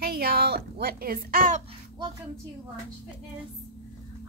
Hey y'all, what is up? Welcome to Launch Fitness.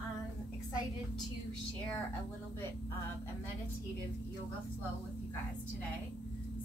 I'm excited to share a little bit of a meditative yoga flow with you guys today.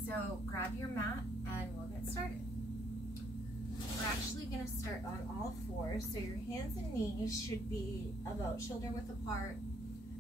So grab your mat and we'll get started. We're actually going to start on all fours. So your hands and knees should be about shoulder width apart,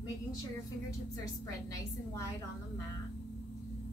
making sure your fingertips are spread nice and wide on the mat.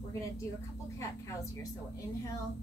We're going to do a couple cat cows here. So inhale,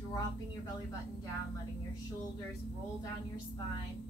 dropping your belly button down, letting your shoulders roll down your spine,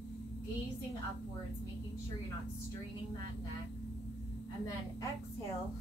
gazing upwards, making sure you're not straining that neck. And then exhale,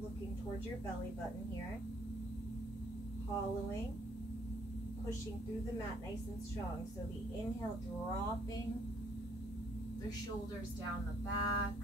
looking towards your belly button here, hollowing, pushing through the mat nice and strong. So the inhale, dropping the shoulders down the back,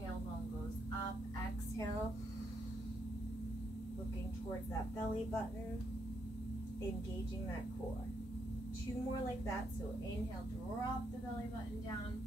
tailbone goes up, exhale, looking towards that belly button, engaging that core. Two more like that. So inhale, drop the belly button down.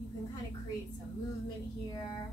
You can kind of create some movement here.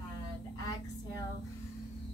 And exhale,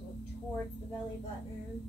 look towards the belly button.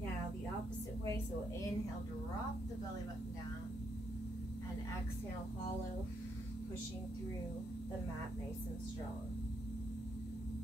Now the opposite way. So inhale, drop the belly button down. And exhale, hollow, pushing through the mat nice and strong.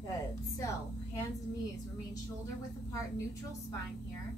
Good. So, hands and knees remain shoulder width apart, neutral spine here.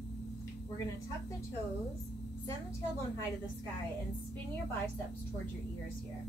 We're going to tuck the toes, send the tailbone high to the sky, and spin your biceps towards your ears here.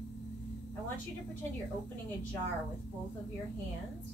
I want you to pretend you're opening a jar with both of your hands.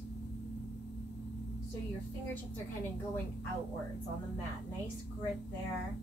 So your fingertips are kind of going outwards on the mat. Nice grip there.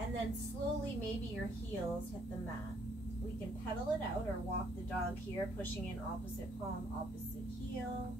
And then slowly, maybe your heels hit the mat. We can pedal it out or walk the dog here, pushing in opposite palm, opposite heel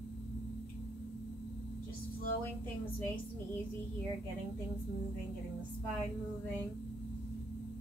flowing things nice and easy here, getting things moving, getting the spine moving.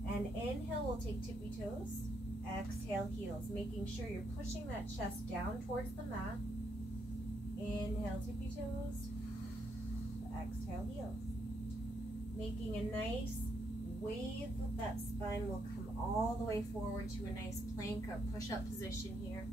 And inhale, we'll take tippy toes. Exhale, heels, making sure you're pushing that chest down towards the mat. Inhale, tippy toes. Exhale, heels. Making a nice wave with that spine We'll come all the way forward to a nice plank or push-up position here.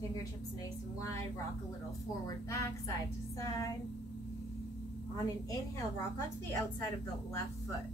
Fingertips nice and wide, rock a little forward, back, side to side. On an inhale, rock onto the outside of the left foot.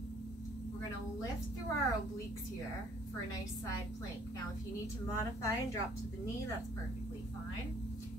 We're going to lift through our obliques here for a nice side plank. Now, if you need to modify and drop to the knee, that's perfectly fine.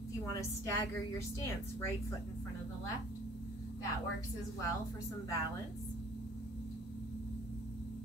If you want to stagger your stance, right foot in front of the left, that works as well for some balance.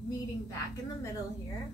Meeting back in the middle here.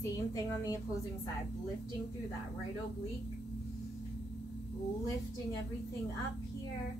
Same thing on the opposing side, lifting through that right oblique lifting everything up here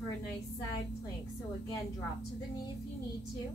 for a nice side plank. So again, drop to the knee if you need to.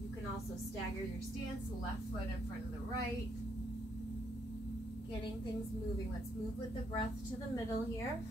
You can also stagger your stance, left foot in front of the right. Getting things moving. Let's move with the breath to the middle here.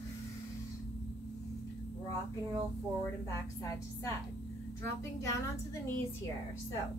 Rock and roll forward and back side to side. Dropping down onto the knees here. So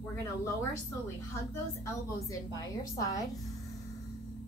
we're going to lower slowly. Hug those elbows in by your side.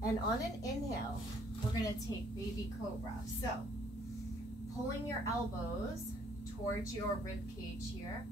And on an inhale, we're gonna take baby cobra. So, pulling your elbows towards your rib cage here,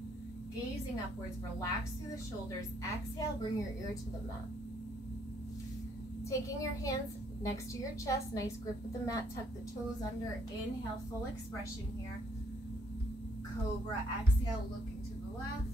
gazing upwards, relax through the shoulders, exhale, bring your ear to the mat. Taking your hands next to your chest, nice grip with the mat, tuck the toes under, inhale, full expression here. Cobra, exhale, looking to the left.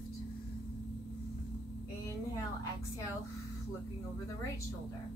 Inhale, exhale, looking over the right shoulder.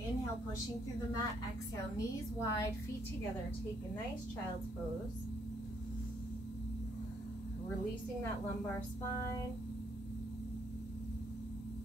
Inhale, pushing through the mat. Exhale, knees wide, feet together. Take a nice child's pose. Releasing that lumbar spine.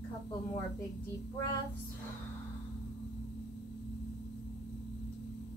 Couple more big deep breaths.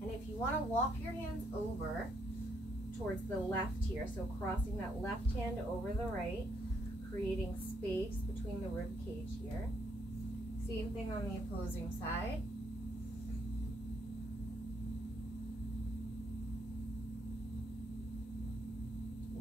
And if you want to walk your hands over towards the left here, so crossing that left hand over the right, creating space between the rib cage here. Same thing on the opposing side.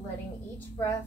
Letting each breath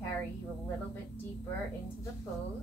carry you a little bit deeper into the pose.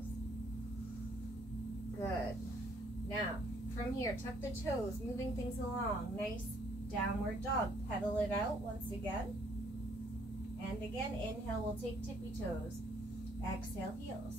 Good. Now, from here, tuck the toes, moving things along. Nice downward dog. Pedal it out once again. And again, inhale, we'll take tippy toes. Exhale, heels.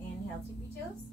Inhale, tippy toes.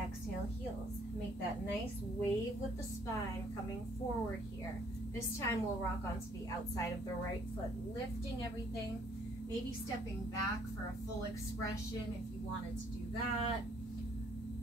Exhale, heels. Make that nice wave with the spine coming forward here. This time we'll rock onto the outside of the right foot, lifting everything, maybe stepping back for a full expression if you wanted to do that.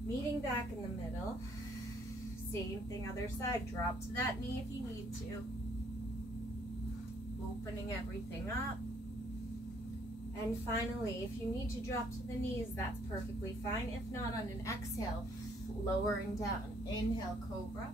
Meeting back in the middle. Same thing other side. Drop to that knee if you need to. Opening everything up. And finally, if you need to drop to the knees, that's perfectly fine. If not, on an exhale, lowering down. Inhale, cobra.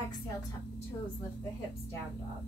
Exhale, tuck the toes, lift the hips, down dog.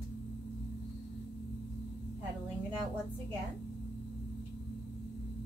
Pedaling it out once again.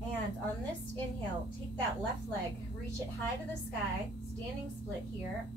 And on this inhale, take that left leg, reach it high to the sky, standing split here,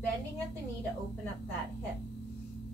bending at the knee to open up that hip.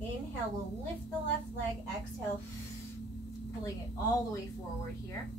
Inhale, we'll lift the left leg, exhale, pulling it all the way forward here.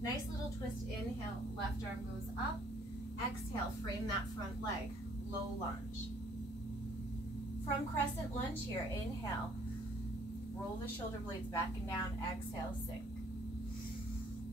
Nice little twist, inhale, left arm goes up, exhale, frame that front leg, low lunge. From crescent lunge here, inhale. Roll the shoulder blades back and down, exhale, sink.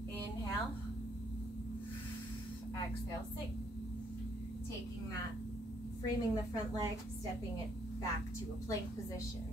Inhale. Exhale, sink. Taking that, framing the front leg, stepping it back to a plank position.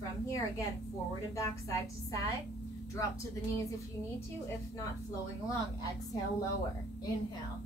From here, again, forward and back, side to side. Drop to the knees if you need to. If not, flowing along. Exhale, lower. Inhale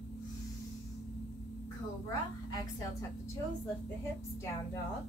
cobra. Exhale, tuck the toes, lift the hips, down dog.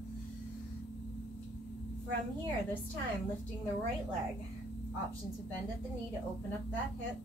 From here, this time, lifting the right leg. Option to bend at the knee to open up that hip.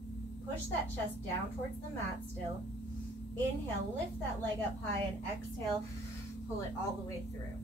Push that chest down towards the mat still. Inhale, lift that leg up high, and exhale, pull it all the way through.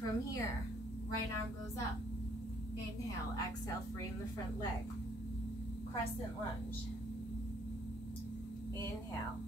From here, right arm goes up. Inhale, exhale, frame the front leg. Crescent lunge. Inhale,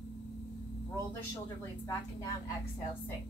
Roll the shoulder blades back and down, exhale, sink.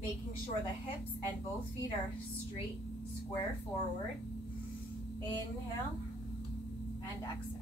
Making sure the hips and both feet are straight, square forward. Inhale and exhale.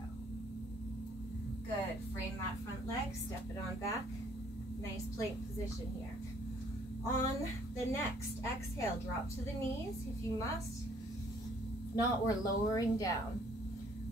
Good, frame that front leg, step it on back. Nice plank position here. On the next exhale, drop to the knees if you must. If not, we're lowering down.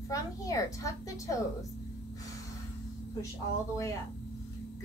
From here, tuck the toes. Push all the way up.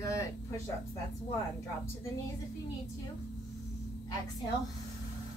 Good. Push-ups. That's one. Drop to the knees if you need to. Exhale.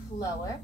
Lower.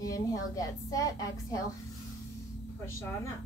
Inhale, get set. Exhale. Push on up.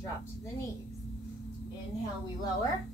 Drop to the knees. Inhale, we lower.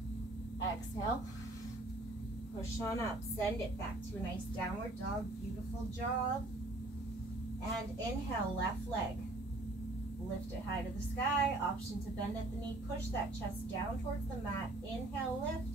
Exhale. Push on up. Send it back to a nice downward dog. Beautiful job. And inhale, left leg. Lift it high to the sky. Option to bend at the knee. Push that chest down towards the mat. Inhale, lift.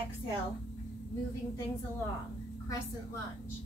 Exhale, moving things along. Crescent lunge.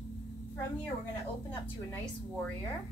From here, we're going to open up to a nice warrior,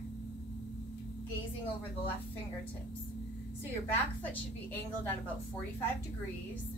gazing over the left fingertips. So your back foot should be angled at about 45 degrees.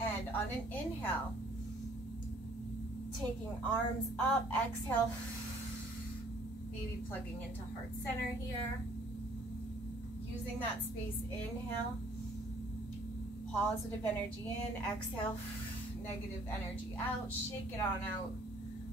And on an inhale, taking arms up, exhale, maybe plugging into heart center here. Using that space, inhale, positive energy in, exhale, negative energy out, shake it on out.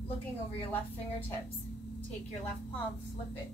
Looking over your left fingertips, take your left palm, flip it.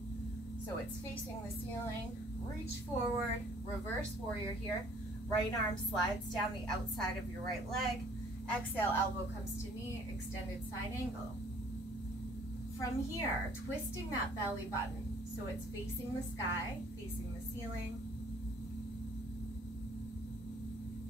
So it's facing the ceiling, reach forward, reverse warrior here. Right arm slides down the outside of your right leg. Exhale, elbow comes to knee, extended side angle. From here, twisting that belly button so it's facing the sky, facing the ceiling,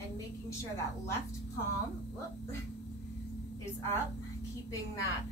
and making sure that left palm whoop, is up, keeping that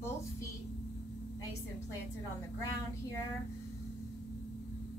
both feet nice and planted on the ground here.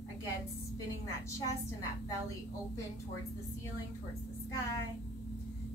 Again, spinning that chest and that belly open towards the ceiling, towards the sky.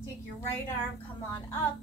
Take your right arm, come on up,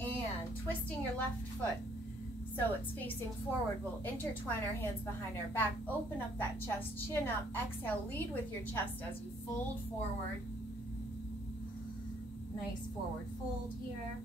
and twisting your left foot so it's facing forward. We'll intertwine our hands behind our back, open up that chest, chin up, exhale, lead with your chest as you fold forward. Nice forward fold here.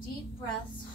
Deep breaths.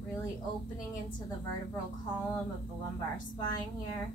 Really opening into the vertebral column of the lumbar spine here.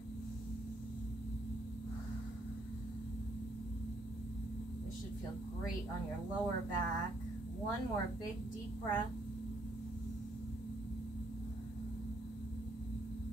Should feel great on your lower back. One more big deep breath.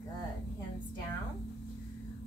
Good. Hands down.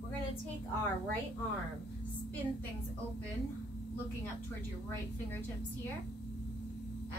We're to take our right arm, spin things open, looking up towards your right fingertips here.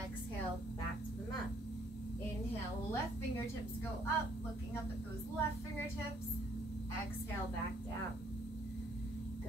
Exhale, back to the mat. Inhale, left fingertips go up, looking up at those left fingertips. Exhale, back down.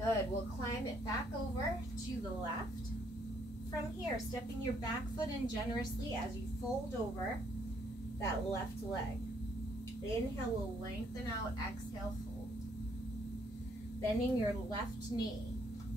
Good, we'll climb it back over to the left. From here, stepping your back foot in generously as you fold over that left leg. Inhale will lengthen out, exhale, fold. Bending your left knee,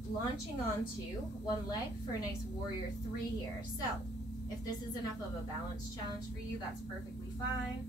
launching onto one leg for a nice warrior three here. So, if this is enough of a balance challenge for you, that's perfectly fine.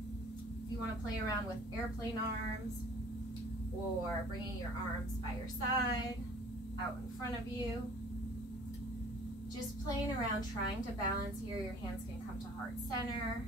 If you want to play around with airplane arms or bringing your arms by your side, out in front of you, just playing around trying to balance here. Your hands can come to heart center.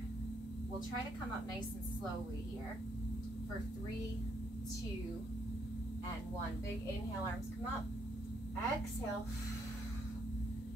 We'll try to come up nice and slowly here for three, two, and one. Big inhale, arms come up. Exhale.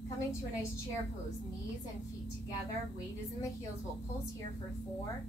Coming to a nice chair pose, knees and feet together. Weight is in the heels. We'll pulse here for four,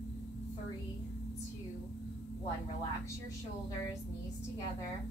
three, two, one. Relax your shoulders, knees together.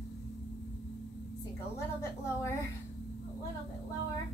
Sink a little bit lower, a little bit lower.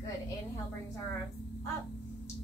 Good. Inhale brings our arms up.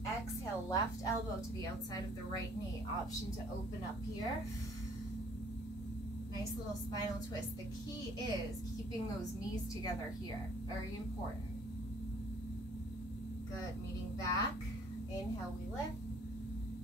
Exhale, left elbow to the outside of the right knee. Option to open up here. Nice little spinal twist. The key is keeping those knees together here. Very important. Good. Meeting back. Inhale, we lift.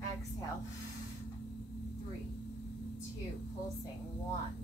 Exhale. Two, pulsing. One.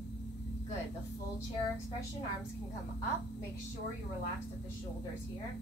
Good. The full chair expression. Arms can come up. Make sure you relax at the shoulders here.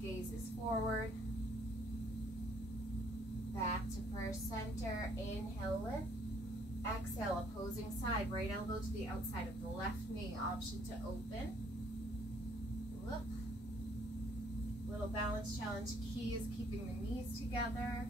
Gaze is forward. Back to prayer center. Inhale, lift. Exhale, opposing side. Right elbow to the outside of the left knee. Option to open. Look. Little balance challenge key is keeping the knees together.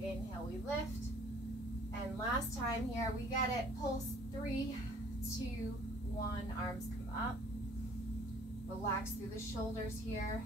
Inhale, we lift. And last time here, we get it. Pulse three, two, one. Arms come up. Relax through the shoulders here.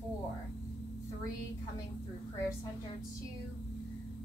Four, three, coming through prayer center, two,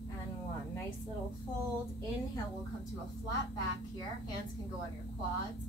and one. Nice little fold. Inhale, we'll come to a flat back here. Hands can go on your quads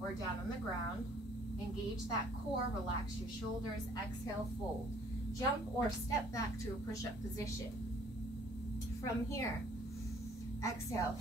or down on the ground. Engage that core, relax your shoulders. Exhale, fold. Jump or step back to a push-up position. From here, exhale,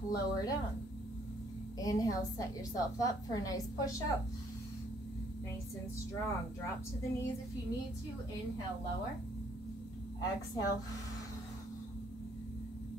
lower down. Inhale, set yourself up for a nice push-up. Nice and strong. Drop to the knees if you need to. Inhale, lower. Exhale.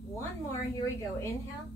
One more. Here we go. Inhale.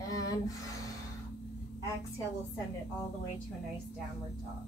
And exhale. We'll send it all the way to a nice downward dog.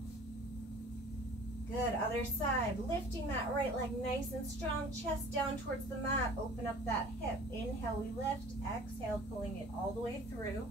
Good. Other side. Lifting that right leg nice and strong. Chest down towards the mat. Open up that hip. Inhale, we lift. Exhale, pulling it all the way through.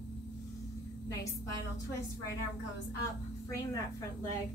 Nice spinal twist. Right arm goes up frame that front leg,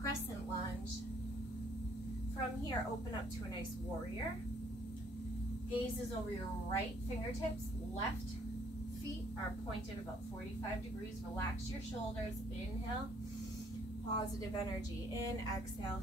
crescent lunge. From here, open up to a nice warrior. Gazes over your right fingertips, left feet are pointed about 45 degrees. Relax your shoulders. Inhale, positive energy in. Exhale,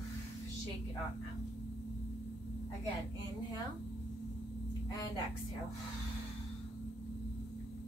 shake it on out. Again, inhale and exhale.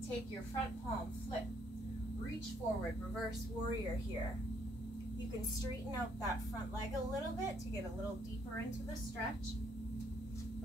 Take your front palm, flip reach forward, reverse warrior here. You can straighten out that front leg a little bit to get a little deeper into the stretch.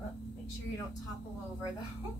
Oh, make sure you don't topple over though.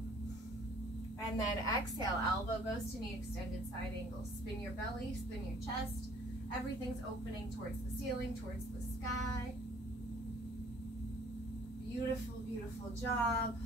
And then exhale, elbow goes to knee extended side angle. Spin your belly, spin your chest. Everything's opening towards the ceiling, towards the sky. Beautiful, beautiful job.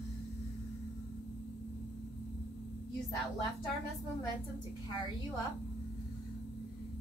Use that left arm as momentum to carry you up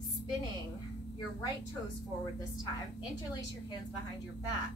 spinning your right toes forward this time. Interlace your hands behind your back.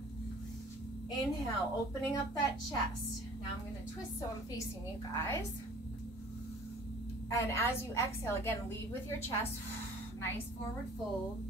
Inhale, opening up that chest. Now I'm going to twist so I'm facing you guys. And as you exhale, again, lead with your chest. Nice forward fold.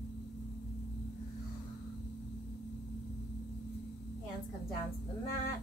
Hands come down to the mat.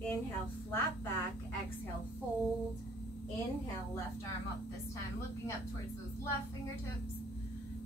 Inhale, flat back. Exhale, fold. Inhale, left arm up this time, looking up towards those left fingertips.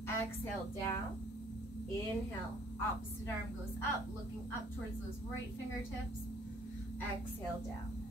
Exhale down. Inhale. Opposite arm goes up, looking up towards those right fingertips. Exhale down.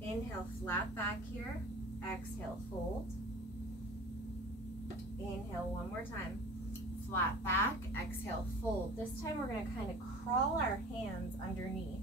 Inhale, flat back here. Exhale, fold. Inhale one more time. Flat back, exhale, fold. This time we're gonna kind of crawl our hands underneath.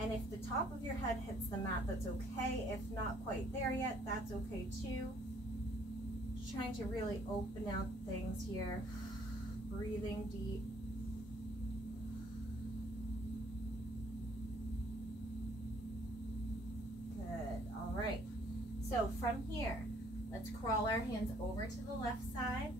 And if the top of your head hits the mat, that's okay. If not quite there yet, that's okay too. Just trying to really open out things here. Breathing deep. Good, all right. So from here, crawl our hands over to the left side.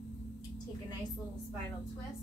Take a nice little spinal twist.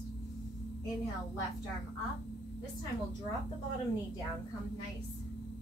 Inhale, left arm up. This time we'll drop the bottom knee down, come nice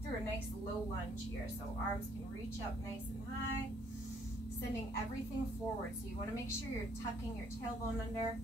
through a nice low lunge here. So arms can reach up nice and high, sending everything forward. So you wanna make sure you're tucking your tailbone under,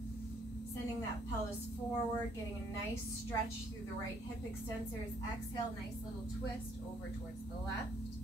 sending that pelvis forward, getting a nice stretch through the right hip extensors. Exhale, nice little twist over towards the left.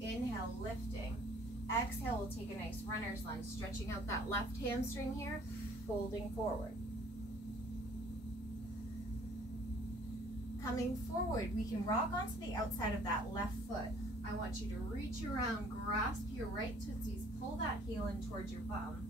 Inhale, lifting. Exhale, we'll take a nice runner's lunge, stretching out that left hamstring here, folding forward. Coming forward, we can rock onto the outside of that left foot. I want you to reach around, grasp your right tootsies, pull that heel in towards your bum.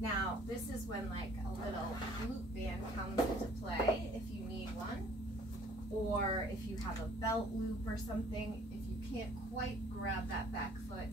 Now, this is when like a little loop band comes into play if you need one, or if you have a belt loop or something, if you can't quite grab that back foot,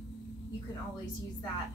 you can always use that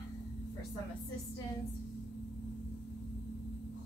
for some assistance.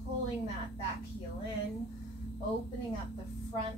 Pulling that back heel in, opening up the front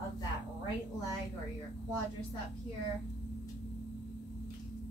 of that right leg or your quadricep here.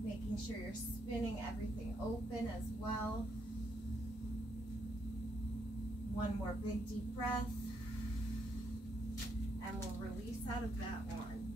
Making sure you're spinning everything open as well. One more big deep breath. And we'll release out of that one.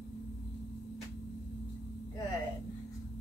Good.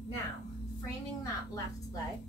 Now, framing that left leg,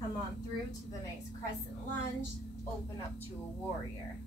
come on through to the nice crescent lunge, open up to a warrior.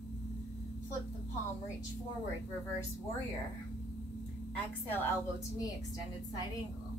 Flip the palm, reach forward, reverse warrior. Exhale, elbow to knee, extended side angle.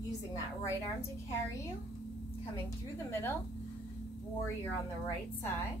Using that right arm to carry you, coming through the middle, warrior on the right side.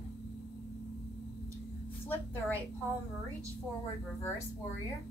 Flip the right palm, reach forward, reverse warrior.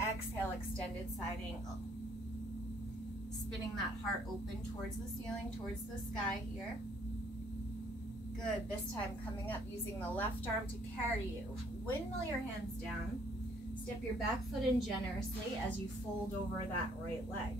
Exhale, extended side angle. Spinning that heart open towards the ceiling, towards the sky here. Good, this time coming up using the left arm to carry you. Windmill your hands down. Step your back foot in generously as you fold over that right leg.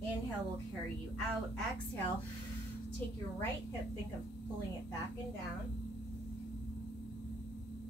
Inhale will carry you out. Exhale, take your right hip, think of pulling it back and down.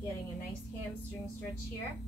Getting a nice hamstring stretch here.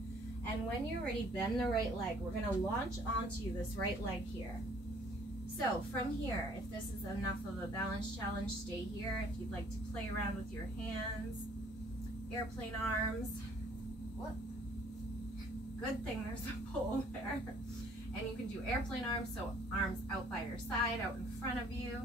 And when you're ready, bend the right leg. We're gonna launch onto this right leg here. So from here, if this is enough of a balance challenge, stay here. If you'd like to play around with your hands, airplane arms? Good thing there's a pole there. And you can do airplane arms, so arms out by your side, out in front of you.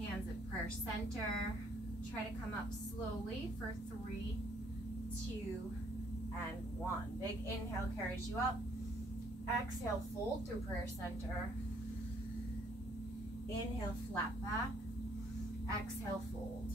Hands at prayer center. Try to come up slowly for three, two, and one. Big inhale carries you up. Exhale, fold through prayer center. Inhale, flat back. Exhale, fold.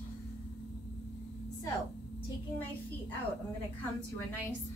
So, taking my feet out, I'm going to come to a nice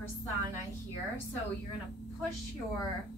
prasana here. So you're going to push your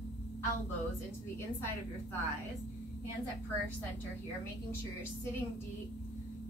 elbows into the inside of your thighs. Hands at prayer center here, making sure you're sitting deep.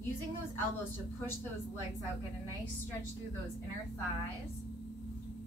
Using those elbows to push those legs out, get a nice stretch through those inner thighs.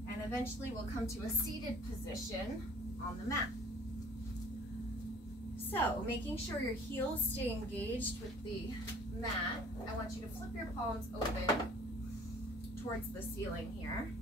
And eventually we'll come to a seated position on the mat. So, making sure your heels stay engaged with the mat, I want you to flip your palms open towards the ceiling here.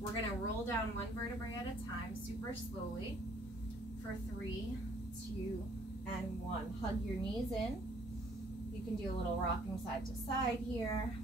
We're gonna roll down one vertebrae at a time, super slowly, for three, two, and one. Hug your knees in. You can do a little rocking side to side here.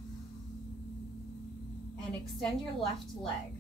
And extend your left leg,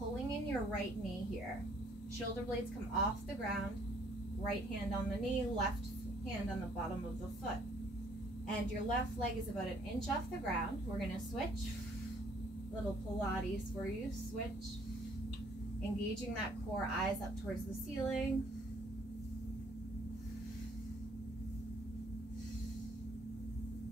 pulling in your right knee here. Shoulder blades come off the ground, right hand on the knee, left hand on the bottom of the foot. And your left leg is about an inch off the ground. We're gonna switch little Pilates for you. Switch. Engaging that core, eyes up towards the ceiling.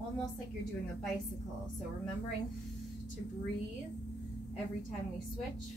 Almost like you're doing a bicycle. So remembering to breathe every time we switch.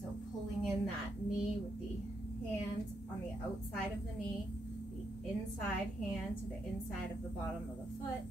So pulling in that knee with the hands on the outside of the knee, the inside hand to the inside of the bottom of the foot.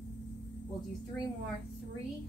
We'll do three more. Three,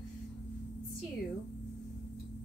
two,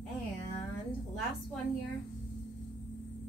and last one here.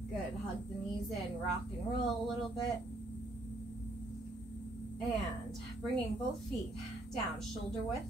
Good. Hug the knees in, rock and roll a little bit. And bringing both feet down, shoulder width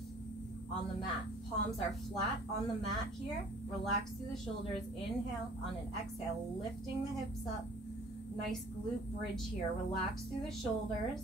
on the mat. Palms are flat on the mat here. Relax through the shoulders. Inhale on an exhale, lifting the hips up. Nice glute bridge here. Relax through the shoulders,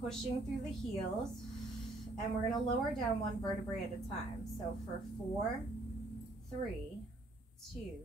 pushing through the heels. And we're going to lower down one vertebrae at a time. So for four, three, two,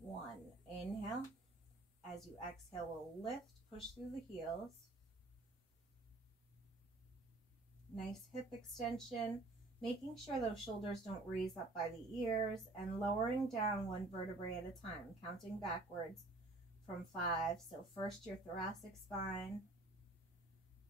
one. Inhale. As you exhale, we'll lift, push through the heels. Nice hip extension, making sure those shoulders don't raise up by the ears and lowering down one vertebrae at a time, counting backwards from five. So first your thoracic spine,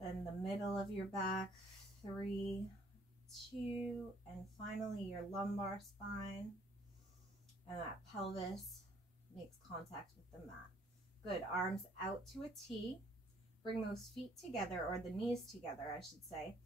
then the middle of your back, three, two, and finally your lumbar spine. And that pelvis makes contact with the mat. Good, arms out to a T. Bring those feet together, or the knees together, I should say.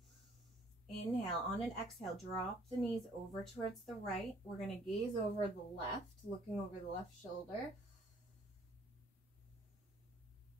Inhale, on an exhale, drop the knees over towards the right. We're going to gaze over the left, looking over the left shoulder.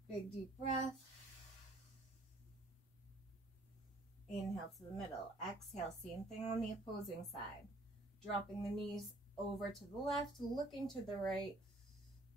Big deep breath. Inhale to the middle. Exhale, same thing on the opposing side. Dropping the knees over to the left, looking to the right,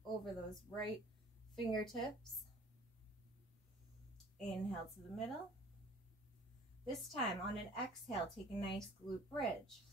over those right fingertips. Inhale to the middle. This time on an exhale, take a nice glute bridge.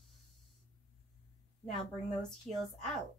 Now bring those heels out.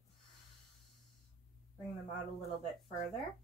Bring them out a little bit further.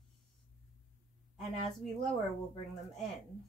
And as we lower, we'll bring them in.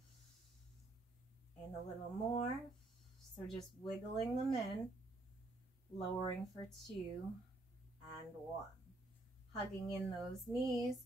In a little more. So just wiggling them in, lowering for two and one. Hugging in those knees.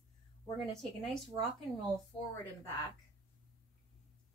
We're going to take a nice rock and roll forward and back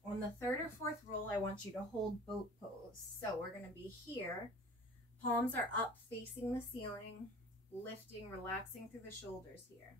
on the third or fourth roll, I want you to hold boat pose. So we're going to be here. Palms are up facing the ceiling, lifting, relaxing through the shoulders here.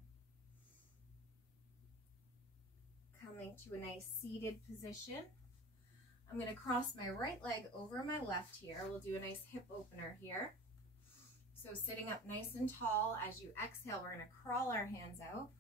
Coming to a nice seated position. I'm going to cross my right leg over my left here. We'll do a nice hip opener here. So sitting up nice and tall. As you exhale, we're going to crawl our hands out.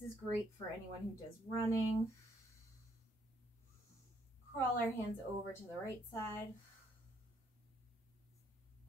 This is great for anyone who does running, Crawl our hands over to the right side.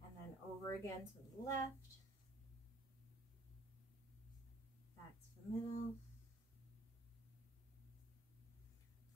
And then over again to the left. Back to the middle.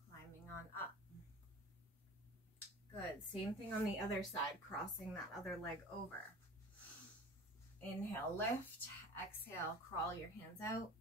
Climbing on up. Good. Same thing on the other side, crossing that other leg over. Inhale, lift. Exhale, crawl your hands out.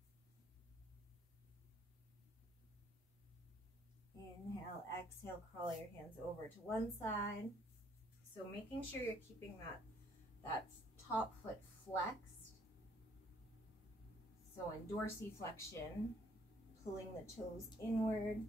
Inhale, exhale, crawl your hands over to one side. So making sure you're keeping that, that top foot flexed. So in dorsiflexion, pulling the toes inward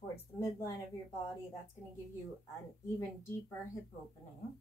towards the midline of your body. That's going to give you an even deeper hip opening.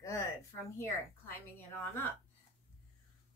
Good. From here, climbing it on up.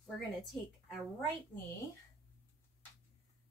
We're to take a right knee.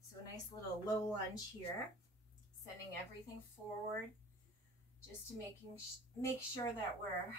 So a nice little low lunge here, sending everything forward just to making make sure that we're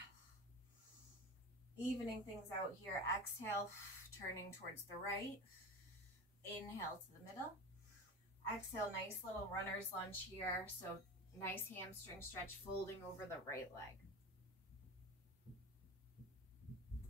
evening things out here. Exhale, turning towards the right. Inhale to the middle. Exhale, nice little runner's lunge here. So nice hamstring stretch, folding over the right leg.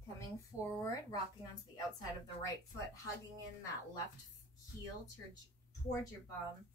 Coming forward, rocking onto the outside of the right foot, hugging in that left heel towards, your bum,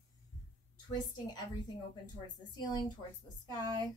twisting everything open towards the ceiling, towards the sky.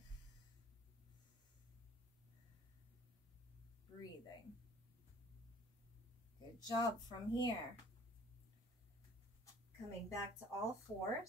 Breathing. Good job from here. Coming back to all fours.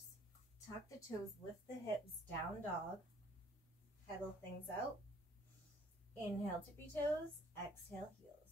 Tuck the toes, lift the hips, down dog. Pedal things out. Inhale, tippy toes. Exhale, heels.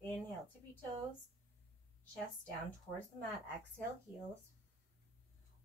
Inhale, tippy toes. Chest down towards the mat. Exhale, heels.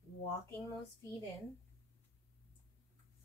walking those feet in,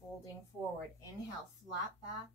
folding forward. Inhale, flat back.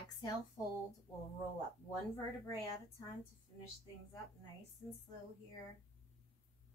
Exhale, fold. We'll roll up one vertebrae at a time to finish things up nice and slow here.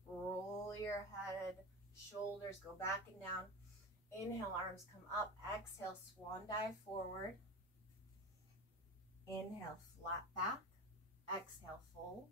Roll your head, shoulders go back and down. Inhale, arms come up. Exhale, swan dive forward. Inhale, flat back. Exhale, fold.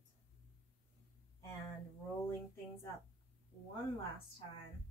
And rolling things up one last time.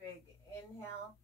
Big inhale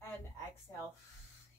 and exhale.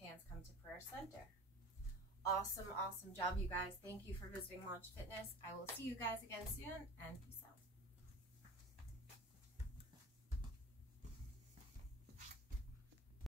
Hands come to prayer center. Awesome, awesome job, you guys. Thank you for visiting Launch Fitness. I will see you guys again soon and.